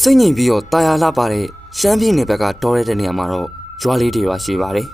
စိတ်ငြိမ်ပြီးတော့တာယာလှပါတဲ့ရှမ်းပြည်နယ်ဘက်ကတော်တဲ့နေရာမှာတော့ရွာလေးတွေရွာရှိပါတယ်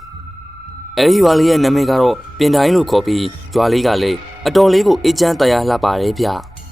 ။အဲဒီရွာလေးရဲ့နာမည်ကတော့ပြင်တိုင်းလို့ခေါ်ပြီးရွာလေးကလည်းအတော်လေးကိုအေးချမ်းတာယာလှပါတယ်ဗျ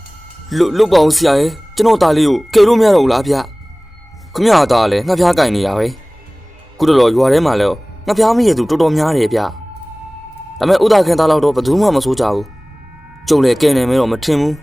။လွတ်လွတ်ပါအောင်ဆရာရဲ့ကျွန်တော်သားလေးကိုကယ်လို့မရတော့ဘူးလားဗျ။ခမရသားလည်းငှက်ဖျားကင်နေတာပဲ။ခုတော့တော့ရွာထဲမှာလည်းငှက်ဖျားမိရသူတော်တော်များတယ်ဗျ။ဒါပေမဲ့ဥဒခင်သားလောက်တော့ဘယ်သူမှမဆိုးကြဘူး။ကျုံလေကဲနေမဲတော့မထင်ဘူး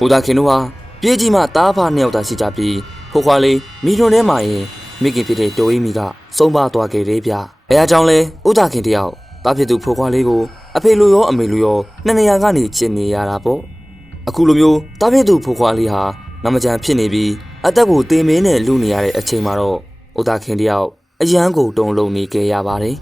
။ဥဒခင်တို့ဟာ ပြေးကြီးမှတားဖာနှစ်ယောက်သာရှိကြပြီးဖိုခွာလေးမိထွန်းထဲမှာရင်မိခင်ဖြစ်တဲ့တိုအီမီကဆုံးပါသွားခဲ့တယ်ဗျ။အဲအကြောင်းလဲဥဒခင်တယောက်တားဖြစ်သူဖိုခွာလေးကိုအဖေလူရောအမေလူရောနှစ်နေရာကနေချစ်နေရတာပေါ့။အခုလိုမျိုးတားဖြစ်သူဖိုခွာလေးဟာနမကြံဖြစ်နေပြီးအသက်ကိုတေမင်းနဲ့လူနေရတဲ့အချိန်မှာတော့ဥဒခင်တယောက်အရန်ကိုတုံလုံးနေခဲ့ရပါတယ်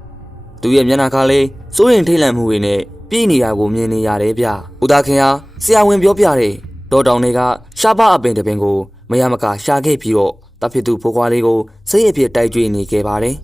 ။သူရဲ့မျက်နှာကလေးစိုးရင်ထိတ်လန့်မှုတွေနဲ့ပြည်နေတာကိုမြင်နေရတယ်ဗျ။ဥဒခင်ဟာဆရာဝန်ပြောပြတဲ့ တောတောင်တွေကရှားပါအပင်တပင်ကိုမရမကရှာခဲ့ပြီးတော့တဖြစ်သူဖိုးခွားလေးကိုစိတ်အဖြစ်တိုက်ကြွေးနေခဲ့ပါတယ်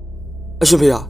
။အရှင်ဖေဟာ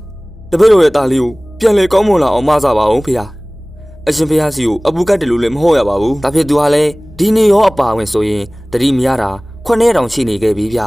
တပည့်တော်ရဲ့တာလေးကိုပြန်လေကောင်းမွန်လာအောင်မဆပါအောင်ဖေဟာ။အရှင်ဖေဟာစီကိုအပူကတ်တယ်လို့လည်းမဟုတ်ရပါဘူး။တဖြစ်သူဟာလည်းဒီနေရောအပါဝင်ဆိုရင်တတိမရတာခုနှစ်တောင်ရှိနေခဲ့ပြီဗျ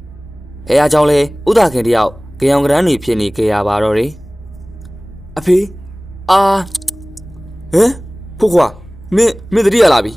။အဲအကြောင်းလဲဥဒခင်တယောက်ကြောင်ကရန်းတွေဖြစ်နေခဲ့ရပါတော့တယ်။အဖေအာဟမ်ဖိုးခွာမင်းမင်းတတိရလာပြီ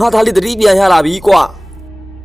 ငါသားလေးတတိပြန်ရလာပြီကွာ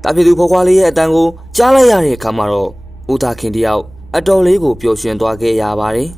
တာဖေသူဖိုးခွာလေးရဲ့အတန်ကိုကြားလိုက်ရတဲ့အခါမှာတော့ဦးသားခင်တယောက်အတော်လေးကိုပျော်ရွှင်သွားခဲ့ရပါတယ်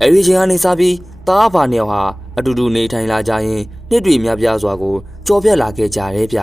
အဲဒီချိန်ကနေစပြီးတားဖာနှစ်ယောက်ဟာအတူတူနေထိုင်လာကြရင်နှစ်တွေများပြားစွာကိုကြော်ပြက်လာခဲ့ကြတယ်ဗျ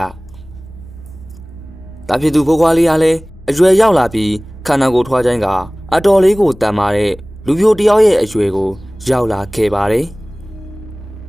တာဖေသူဖိုးခွာလေးကလည်းအရွယ်ရောက်လာပြီးခန္ဓာကိုယ်ထွားတိုင်းကအတော်လေးကိုတန်မာတဲ့လူပြိုတယောက်ရဲ့အရွယ်ကိုရောက်လာခဲ့ပါတယ်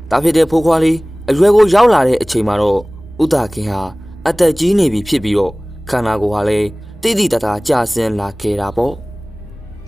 တာဖေတဲ့ဖိုးခွာလေးအရွယ်ကိုရောက်လာတဲ့အချိန်မှာတော့ ဥဒခင်ဟာအသက်ကြီးနေပြီဖြစ်ပြီးတော့ခန္ဓာကိုယ်ဟာလည်းတိတိတတ်တာကြာဆင်းလာခဲ့တာပေါ့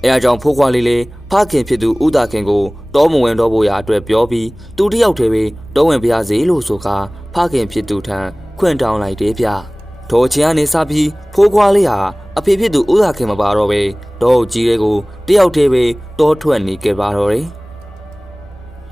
အဲအကြောင်းဖိုးခွာလေးလေးဖခင်ဖြစ်သူဥဒခင်ကိုတောမဝင်တော့ဖို့ရာအတွက်ပြောပြီးသူတယောက်တည်းပဲတောဝင်ပြရစီလို့ဆိုကာဖခင်ဖြစ်သူထံခွင့်တောင်းလိုက်တယ်ဗျဒေါ်ချင်ကနေစပြီးဖိုးခွာလေးဟာအဖေဖြစ်သူဥဒခင်မပါတော့ပဲဒေါ်ကြီးလေးကိုတယောက်တည်းပဲတောထွက်နေခဲ့ပါတော့တယ်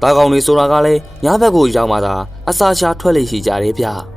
တာကောင်တွေဆိုတာကလည်းညဘက်ကိုရောက်မှသာအစာရှာထွက်လေရှိကြတယ်ဗျ။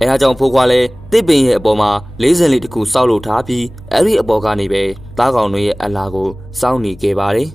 အဲအကြောင်းဖိုးခွာလဲတစ်ပင်ရဲ့အပေါ်မှာလေးစင်လေးတစ်ခုစောက်လို့ထားပြီးအဲ့ဒီအပေါ်ကနေပဲတာကောင်တွေရဲ့အလားကိုစောင့်နေခဲ့ပါတယ်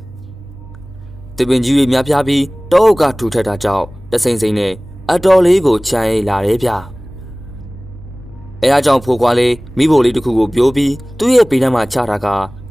။တစ်ပင်ကြီးတွေများပြားပြီးတောအုပ်ကထူထပ်တာကြောင့်တစိမ့်စိမ့်နဲ့အတော်လေးကိုချမ်းရလာတယ်ဗျ။အဲအကြောင်းဖိုးခွာလဲမိဖို့လေးတစ်ခုကိုပြိုးပြီးသူ့ရဲ့ပေထဲမှာချတာက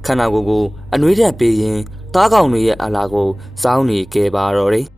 ခန္ဓာကိုယ်ကိုအနှွေးတက်ပေးရင်သားကောင်တွေရဲ့အလားကိုစောင်းနေခဲ့ပါတော့တယ်။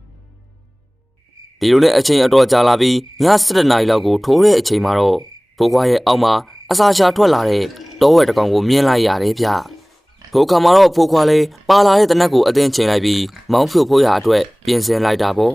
ဒီလိုနဲ့အချိန်အတော်ကြာလာပြီးည7နာရီလောက်ကိုထိုးတဲ့အချိန်မှာတော့ဖိုးခွားရဲ့အောက်မှာအစာရှာထွက်လာတဲ့တောဝဲတကောင်ကိုမြင်လိုက်ရတယ်ဗျ။ထိုခါမှာတော့ဖိုးခွားလေးပါလာတဲ့တနက်ကိုအသင်းချိန်လိုက်ပြီးမောင်းဖြုတ်ဖို့ရအတွက်ပြင်ဆင်လိုက်တာပေါ့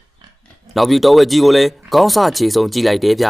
။နောက်ပြီးတောဝဲကြီးကိုလည်းခေါင်းစချေဆုံးကြည့်လိုက်တယ်ဗျ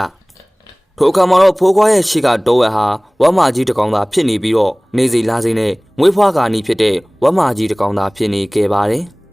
။ထိုအခါမှာတော့ဖိုးခွားရဲ့ရှေ့ကတောဝဲဟာဝမ်းမာကြီးတကောင်သာဖြစ်နေပြီးတော့နေစီလာစိနဲ့မွေးဖွားကာနီဖြစ်တဲ့ဝမ်းမာကြီးတကောင်သာဖြစ်နေခဲ့ပါတယ်။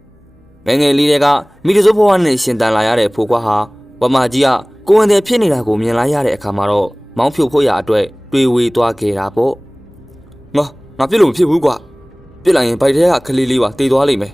ငယ်ငယ်လေးတွေကမိတစိုးဘဝနဲ့ရှင်တန်လာရတဲ့ဖိုးခွားဟာဝမ်းမာကြီးကကိုဝင်တဲ့ဖြစ်နေတာကိုမြင်လိုက်ရတဲ့အခါမှာတော့မောင်းဖြုတ်ဖို့ရအတွက်တွေးဝေသွားခဲ့တာပေါ့။ငါငါပြစ်လို့မဖြစ်ဘူးကွာ။ပြစ်လိုက်ရင်ဘိုက်ထဲကကလေးလေးပါတေသွားလိမ့်မယ်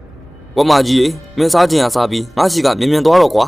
။ဝမ်းမာကြီးရေမင်းစားခြင်းရစားပြီးငါရှိကမြင်မြင်သွားတော့ကွာ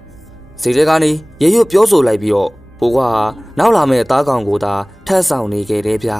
။စိတ်ထဲကနေရေရွတ်ပြောဆိုလိုက်ပြီးတော့ဘိုးကဟာနောက်လာမဲ့တားကောင်ကိုသာထပ်ဆောင်နေခဲ့တယ်ဗျ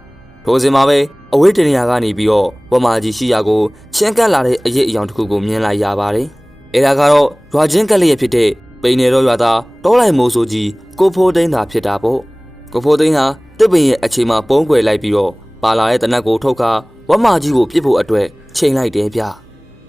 ။ထိုစဉ်မှာပဲ အဝေးတနေရာကနေပြီးတော့ဝမာကြီးရှိရာကိုချင်းကပ်လာတဲ့အရေးအယောင်တစ်ခုကိုမြင်လိုက်ရပါတယ်။အဲဒါကတော့ရွာချင်းကက်လျက်ဖြစ်တဲ့ပိန်နေတော့ရွာသားတောလိုက်မိုးဆိုကြီးကိုဖိုးသိန်းသာဖြစ်တာပေါ့။ကိုဖိုးသိန်းဟာတစ်ပင်ရဲ့အချိန်မှာပုံးကွယ်လိုက်ပြီးတော့ပါလာတဲ့တနက်ကိုထုတ်ခါဝမာကြီးကိုပြစ်ဖို့အတွက်ချိန်လိုက်တယ်ဗျ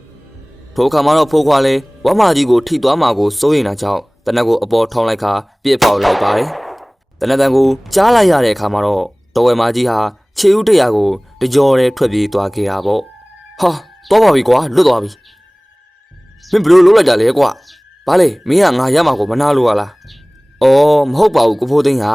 ။ထိုအခါမှာတော့ဖိုးခွာလဲဝမာကြီးကိုထိသွားမှာကိုစိုးရိမ်တာကြောင့်တနက်ကိုအပေါ်ထောင်းလိုက်ခါပြစ်ဖောက်လိုက်ပါတယ်။တနက်တန်ကိုကြားလိုက်ရတဲ့အခါမှာတော့တော်ဝဲမကြီးဟာ ခြေဦးတရာကိုတကြောရဲထွက်ပြေးသွားခဲ့တာပေါ့။ဟာတော့ပါပြီကွာလွတ်သွားပြီ။မင်းဘယ်လိုလုပ်လိုက်တာလဲကွာ။ဘာလဲမင်းကငါရမှာကိုမနာလို့ရလား။အော်မဟုတ်ပါဘူးကိုဖိုးသိန်းဟာ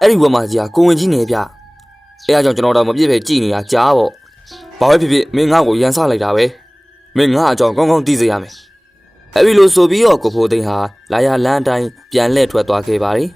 အဲ့ဒီဝဲမကြီးကကိုဝင်ကြီးနေဗျ။အဲအကြောင်းကျွန်တော်တော့မပြည့်ပဲကြည်နေတာကြားပေါ့။ဘာပဲဖြစ်ဖြစ်မင်းငါ့ကိုရန်ဆလိုက်တာပဲ။မင်းငါအကြောင်းကောင်းကောင်းသိစေရမယ်။အဲဒီလိုဆိုပြီးတော့ကိုဖိုးသိန်းဟာလာရလန်းတိုင်းပြန်လှည့်ထွက်သွားခဲ့ပါတယ်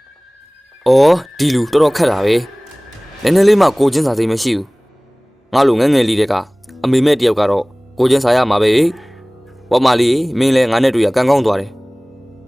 ။အော်ဒီလူတော်တော်ခက်တာပဲ။ နည်းနည်းလေးမှကိုချင်းစာစိတ်မရှိဘူး။ငါလိုငယ်ငယ်လေးတည်းကအမေမဲ့တယောက်ကတော့ကိုချင်းစာရမှာပဲ။ဝမလေးမင်းလဲငါနဲ့တွေ့ရကန်းကောင်းသွားတယ်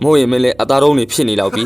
မဟုတ်ရင်မင်းလည်းအသားတုံးနေဖြစ်နေတော့ပြီ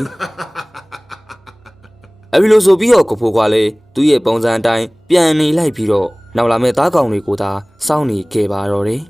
အဲ့ဒီလိုဆိုပြီးတော့ကိုဖိုးကွာလည်းသူ့ရဲ့ပုံစံအတိုင်းပြန်နေလိုက်ပြီးတော့နောက်လာမဲ့သားကောင်တွေကိုသာစောင့်နေခဲ့ပါတော့တယ်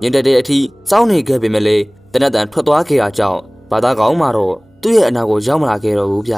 ညင်တက်တဲ့အထိစောင့်နေခဲ့ပေမဲ့လည်းတနတ်တန်ထွက်သွားခဲ့တာကြောင့်ဘာသာကောင်မှတော့သူ့ရဲ့အနာကိုရောက်မလာခဲ့တော့ဘူးဗျ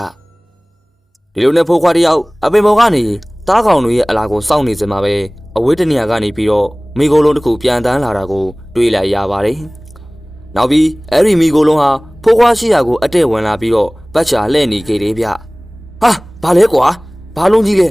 ဒီလိုနဲ့ဖိုးခွားတယောက်အပင်ပေါ်ကနေတားကောင်တွေရဲ့အလာကိုစောင့်နေစမှာပဲအဝေးတနေရာကနေပြီးတော့မိဂိုလုံးတစ်ခုပြန်တန်းလာတာကိုတွေ့လိုက်ရပါတယ်။နောက်ပြီးအဲ့ဒီမိဂိုလုံးဟာဖိုးခွားရှိရာကိုအတဲ့ဝင်လာပြီးတော့ပတ်ချာလှည့်နေကြတယ်ဗျ။ဟာဘာလဲကွာဘာလုံးကြီးလဲ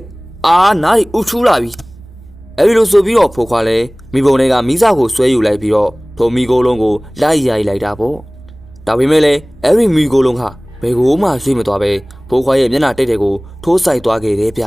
အာနားရီဥထူးလာပြီ။အဲ့ဒီလိုဆိုပြီးတော့ဖိုးခွားလဲမိဘုံတွေကမိစကိုဆွဲယူလိုက်ပြီးတော့ထိုမိဂိုလုံးကိုလိုက်ရိုက်လိုက်တာပေါ့။ဒါပေမဲ့လည်းအဲ့ဒီမိဂိုလုံးဟာ ဘယ်ကိုမှရွေ့မသွားပဲဖိုခွာရဲ့မျက်နှာတိတ်တဲ့ကိုထိုးဆိုင်သွားခဲ့တယ်ဗျ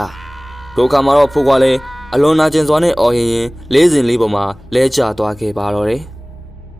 ဒုက္ခမှာတော့ဖိုခွာလဲအလွန်နာကျင်စွာနဲ့အော်ရင်ရင်လေးစင်လေးပေါ်မှာလဲကျသွားခဲ့ပါတော့တယ်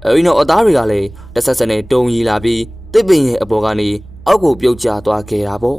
အဲ့ဒီတော့အသားတွေကလည်းတစ်ဆက်ဆက်နဲ့တုံရီလာပြီးတစ်ပင်ရဲ့အပေါ်ကနေအောက်ကိုပြုတ်ကျသွားခဲ့တာပေါ့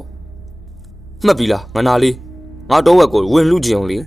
မှတ်ပြီလားငနာလေးငါတော့ဝက်ကိုဝင်လူကြည့်အောင်လေ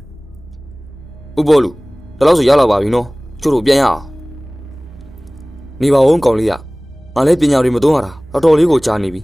ဥပေါ်လူဒါလို့ဆိုရောက်လာပါပြီနော်ကျို့တို့ပြန်ရအောင်နေပါဦးကောင်လေးရငါလည်းပညာတွေမသုံးရတာတော်တော်လေးကိုကြားနေပြီ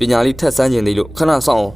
ပညာလေးထက်ဆန်းကျင်သေးလို့ခဏစောင့်အောင်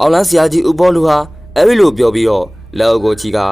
အောင်လန်းဆရာကြီးဥပေါ်လူဟာအဲ့ဒီလိုပြောပြီးတော့လက်အုပ်ကိုချီကဂါ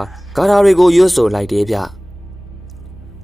ထာတွေကိုရွတ်ဆိုလိုက်တယ်ဗျ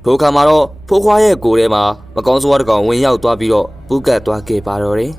ထိုအခါမှာတော့ဖိုးခွားရဲ့ကိုယ်ထဲမှာမကောင်းဆိုးဝါးတစ်ကောင်ဝင်ရောက်သွားပြီးတော့ပူးကတ်သွားခဲ့ပါတော့တယ်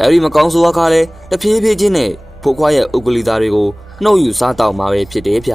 အဲ့ဒီမကောင်းဆိုးဝါးကလည်းတဖြည်းဖြည်းချင်းနဲ့ဖိုးခွားရဲ့ဥက္ကလီသားတွေကိုနှုတ်ယူစားတောက်မှာပဲဖြစ်တယ်ဗျ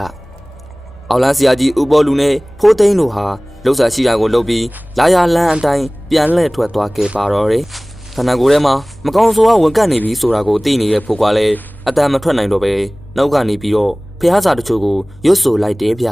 အောင်လန်းဆရာကြီးဥပေါ်လူနဲ့ဖိုးသိန်းတို့ဟာလှုပ်ရှားရှိတာကိုလုပ်ပြီးလာရလန်းအတိုင်းပြန်လှည့်ထွက်သွားခဲ့ပါတော့တယ်။ ခန္ဓာကိုယ်ထဲမှာမကောင်းဆိုးကဝင်ကပ်နေပြီဆိုတာကိုသိနေတဲ့ဖိုးကလည်းအတန်မထွက်နိုင်တော့ပဲနောက်ကနေပြီးတော့ဖះစာတချို့ကိုရွတ်ဆိုလိုက်တယ်ဗျ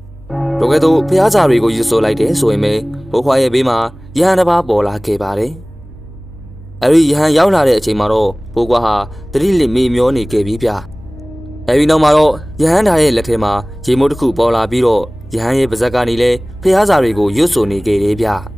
။တို့ကဲ့သို့ဖះစာတွေကိုရွတ်ဆိုလိုက်တယ်ဆိုရင်ပဲဖိုးခွားရဲ့ဘေးမှာရဟန်းတစ်ပါးပေါ်လာခဲ့ပါတယ်။အဲဒီရဟန်းရောက်လာတဲ့အချိန်မှာတော့ဖိုးကွားဟာတတိလစ်မေမျောနေခဲ့ပြီဗျ။အဲဒီနောက်မှာတော့ယဟန်ဓာရဲ့လက်ထဲမှာရေမိုးတစ်ခုပေါ်လာပြီးတော့ယဟန်ရဲ့ပါဇက်ကနေလဲဖះစာတွေကိုရွတ်ဆိုနေခဲ့တယ်ဗျ။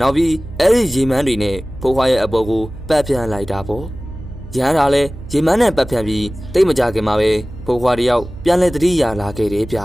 နောက်ပြီးအဲ့ဒီရေမန်းတွေနဲ့ဖိုးခွားရဲ့အပေါ်ကိုပတ်ပြန်လိုက်တာပေါ့။ယဟန်ဓာလည်းရေမန်းနဲ့ပတ်ပြန်ပြီးတိတ်မကြခင်မှာပဲဖိုးခွားတယောက်ပြန်လဲတတိယာလာခဲ့တယ်ဗျ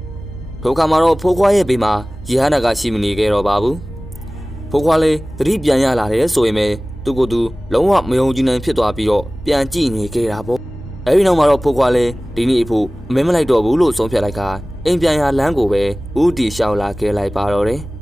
။ထိုအခါမှာတော့ဖိုးခွားရဲ့ဘေးမှာယဟန်ဓာကရှိမနေခဲ့တော့ပါဘူး။ဖိုးခွားလည်းတတိပြန်ရလာတယ်ဆိုရင်ပဲသူကသူလုံးဝမယုံကြည်နိုင်ဖြစ်သွားပြီးတော့ပြန်ကြည့်နေခဲ့တာပေါ့အဲဒီနောက်မှာတော့ဖိုးကွာလည်းဒီနေ့အဖို့အမဲမလိုက်တော့ဘူးလို့ဆုံးဖြတ်လိုက်ကအိမ်ပြန်ရလမ်းကိုပဲဥတီလျှောက်လာခဲ့လိုက်ပါတော့တယ်။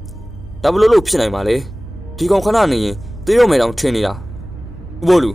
ဒါဘလို့လို့ဖြစ်နိုင်ပါလဲ။ဒီကောင်ခဏနေရင်တေးရုံမဲတောင်ထင်နေတာ။ဥဘောလူ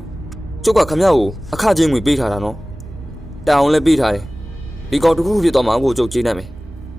ကျုပ်ကခမရကိုအခချင်းငွေပေးထားတာနော်။တောင်လည်းပေးထားတယ်။ဒီကောင်တစ်ခုခုဖြစ်သွားမှကိုကျုပ်ကျေးနေမယ်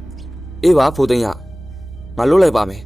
။အေးပါဖိုးသိန်းရငါလွတ်လိုက်ပါမယ်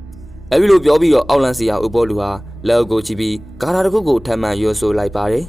။အဲဒီလိုပြောပြီးတော့အောက်လန့်စီယာဥဘောလူဟာလက်အုပ်ကိုချီပြီးဂါထာတစ်ခုကိုထမ်းမှန်ရွတ်ဆိုလိုက်ပါတယ်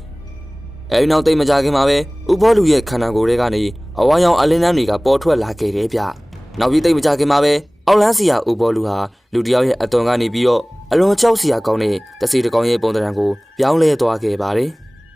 ။အဲဒီနောက်တိတ်မကြခင်မှာပဲဥဘောလူရဲ့ခန္ဓာကိုယ်တွေကနေအဝါရောင်အလင်းတန်းတွေကပေါ်ထွက်လာခဲ့တယ်ဗျ။နောက်ပြီးတိတ်မကြခင်မှာပဲ အောက်လန်းစီယာဥဘောလူဟာလူတစ်ယောက်ရဲ့အသွင်ကနေပြီးတော့အလွန်ကြောက်စရာကောင်းတဲ့တစီတစ်ကောင်ရဲ့ပုံသဏ္ဍာန်ကိုပြောင်းလဲသွားခဲ့ပါတယ်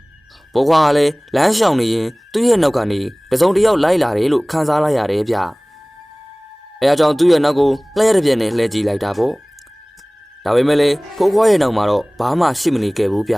။ဘောကွာကလည်းလမ်းလျှောင်နေရင်သူ့ရဲ့နောက်ကနေတစုံတစ်ယောက်လိုက်လာတယ်လို့ခံစားလိုက်ရတယ်ဗျ။အဲအကြောင်းသူ့ရဲ့နောက်ကိုလှည့်ရတဲ့ပြက်နဲ့လှည့်ကြည့်လိုက်တာပေါ့။ဒါပေမဲ့လည်းဖိုးခွားရဲ့နောက်မှာတော့ဘာမှရှိမနေခဲ့ဘူးဗျ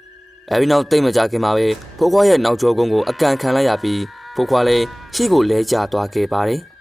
။အဲဒီနောက်တိတ်မကြခင်မှာပဲဖိုးခွားရဲ့နောက်ကျောကုန်းကိုအကန်ခံလိုက်ရပြီးဖိုးခွားလည်းရှိကိုလဲကျသွားခဲ့ပါတယ်။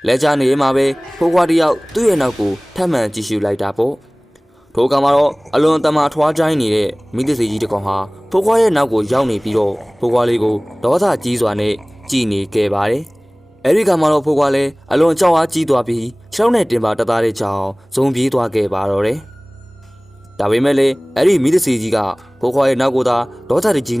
လဲကျနေမှာပဲဖိုးခွားတယောက်သူ့ရဲ့နောက်ကိုထပ်မံကြည့်ရှုလိုက်တာပေါ့။ထိုကမှာတော့အလွန်တမာထွားကြိုင်းနေတဲ့မိသစီကြီးတစ်ကောင်ဟာဖိုးခွားရဲ့နောက်ကိုရောက်နေပြီးတော့ဖိုးခွားလေးကိုဒေါသကြီးစွာနဲ့ကြည်နေခဲ့ပါတယ်။အဲဒီကမှာတော့ဖိုးခွားလည်းအလွန်ကြောက်အားကြီးသွားပြီးခြေထောက်နဲ့တင်ပါတသားတဲ့ကြောင်ဇုံပြေးသွားခဲ့ပါတော့တယ်။ဒါပေမဲ့လည်းအဲ့ဒီမိသစီကြီးကဖိုးခွားရဲ့နောက်ကိုသာဒေါသတကြီး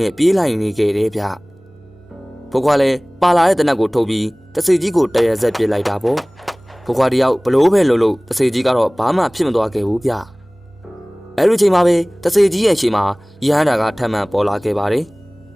နဲ့ပြေးလိုက်နေခဲ့တယ်ဗျဖိုးခွားလည်းပါလာတဲ့တနက်ကိုထုတ်ပြီး တစီကြီးကိုတရရက်ပစ်လိုက်တာပေါ့ဖိုးခွားတယောက်ဘလို့ပဲလှုပ်လို့တစီကြီးကတော့ဘာမှဖြစ်မသွားခဲ့ဘူးဗျအဲ့ဒီချိန်မှာပဲတစီကြီးရဲ့ရှေ့မှာရဟန္တာကထပ်မံပေါ်လာခဲ့ပါတယ်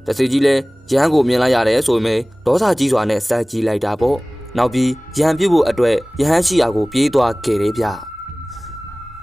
တစီကြီးလည်းရဟန်းကိုမြင်လိုက်ရတယ်ဆိုပေမဲ့ဒေါသကြီးစွာနဲ့စက်ကြီးလိုက်တာပေါ့နောက်ပြီးရဟန်းပြုတ်ဖို့အတွက်ရဟန်းရှိရာကိုပြေးသွားခဲ့တယ်ဗျ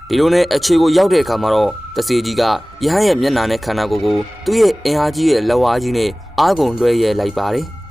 ဒီလိုနဲ့အခြေကိုရောက်တဲ့အခါမှာတော့တစေကြီးကရဟန်းရဲ့မျက်နှာနဲ့ခန္ဓာကိုယ်ကိုသူ့ရဲ့အင်အားကြီးရဲ့လက်ဝါးကြီးနဲ့အားကုန်လွှဲရဲလိုက်ပါတယ်။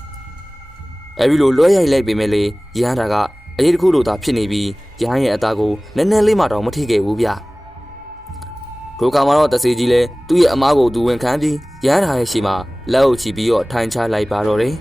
အဲဒီလိုလွှဲရိုက်လိုက်ပေမဲ့လေရဟန်းတာကအရေးတစ်ခုလိုသာဖြစ်နေပြီးရဟန်းရဲ့အသားကိုနည်းနည်းလေးမှတော့မထိခဲ့ဘူးဗျ။ဒုက္ခမှာတော့တစေကြီးလည်းသူ့ရဲ့အမားကိုသူဝန်ခံပြီးရဟန်းတာရဲ့ရှေ့မှာလက်အုပ်ချပြီးတော့ထိုင်ချလိုက်ပါတော့တယ်။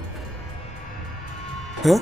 ဟမ်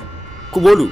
ကိုဘိုးလူ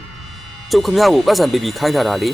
ကျုပ်ခမရကိုပတ်စံပေးပြီးခိုင်းထားတာလေ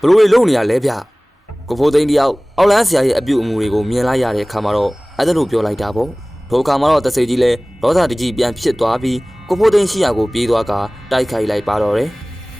ဘလို့လေလုံနေရလဲဗျ။ကိုဖိုးသိန်းတယောက်အောက်လန်းဆရာရဲ့အပြုတ်အမူတွေကိုမြင်လိုက်ရတဲ့အခါမှာတော့အဲ့ဒါလိုပြောလိုက်တာပေါ့ထိုအခါမှာတော့တဆေကြီးလဲဒေါသတကြီးပြန်ဖြစ်သွားပြီး ကိုဖိုးသိန်းရှိရာကိုပြေးသွားကတိုက်ခိုက်လိုက်ပါတော့တယ်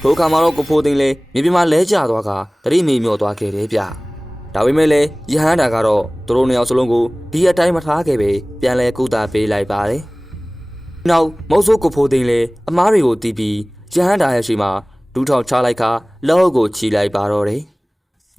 ထိုအခါမှာတော့ကိုဖိုးသိန်းလဲမြေပြင်မှာလဲကျသွားကတတိမေမြော့သွားခဲ့တယ်ဗျဒါပေမဲ့လည်းယဟန်တာကတော့သူတို့နှစ်ယောက်စလုံးကိုဒီအတိုင်းမထားခဲ့ပဲပြန်လဲကုသပေးလိုက်ပါတယ်နောက်မုတ်ဆိုးကိုဖိုးသိန်းလဲအမားတွေကိုတီးပြီးယဟန်တာရဲ့ရှိမှာဒူးထောင်ချလိုက်ခါလက်အုပ်ကိုချီလိုက်ပါတော့တယ်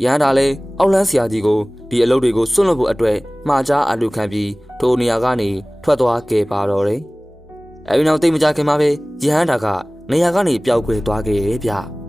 ရဟန္တာလည်းအောက်လန်းဆရာကြီးကိုဒီအလုပ်တွေကိုစွန့်လွတ်ဖို့အတွက်မှားကြားအလူခံပြီးထိုနေရာကနေထွက်သွားခဲ့ပါတော့တယ်။ အဲဒီနောက်တိတ်မကြခင်မှာပဲရဟန္တာကနေရာကနေပျောက်ကွယ်သွားခဲ့ရဲ့ဗျ။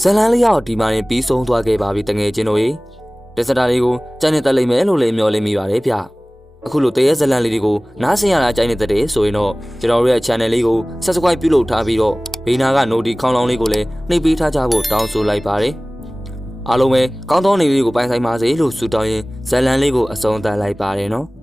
ဇလန်းလေးရောက်ဒီမှာနေပြီးဆုံးသွားခဲ့ပါပြီတငယ်ချင်းတို့ရေ။တက်စတာလေးကိုကြိုက်နေတက်လိမ့်မယ်လို့လည်းမျှော်လင့်မိပါတယ်ဗျ။အခုလိုတရေဇလန်းလေးတွေကိုနားဆင်ရတာကြိုက်နေတဲ့တဲ့ဆိုရင်တော့ကျွန်တော်တို့ရဲ့ channel လေးကို subscribe ပြုလုပ်ထားပြီးတော့ဘေးနာက notification ခေါင်းလောင်းလေးကိုလည်းနှိပ်ပေးထားကြဖို့တောင်းဆိုလိုက်ပါတယ်။အားလုံးပဲကောင်းသောနေလေးကိုပိုင်ဆိုင်ပါစေလို့ဆုတောင်းရင်းဇလန်လေးကိုအဆုံးသတ်လိုက်ပါတယ်နော်။